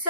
ඔය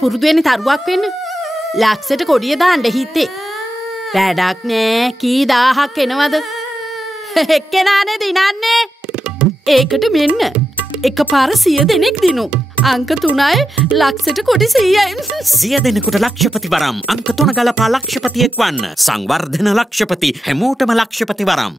පුරුදුවෙන තරුවක් වෙන්න. ලක්සට කොඩිය දාන්ඩ හිතේ. වැඩක් නෑ කී දාහක් එනවද? එක්කෙනානේ දිනන්නේ. ඒකට මෙන්න. එක පාර සිය දෙනෙක් දිනු. අංක තුනයි ලක්සට කොඩි සීයයි සිය දෙනෙකුට ලක්ෂපති වරම්. අංක තුන ගලපා ලක්ෂපතියෙක් වන්න. සංවර්ධන ලක්ෂපති හැමෝටම ලක්ෂපති වරම්.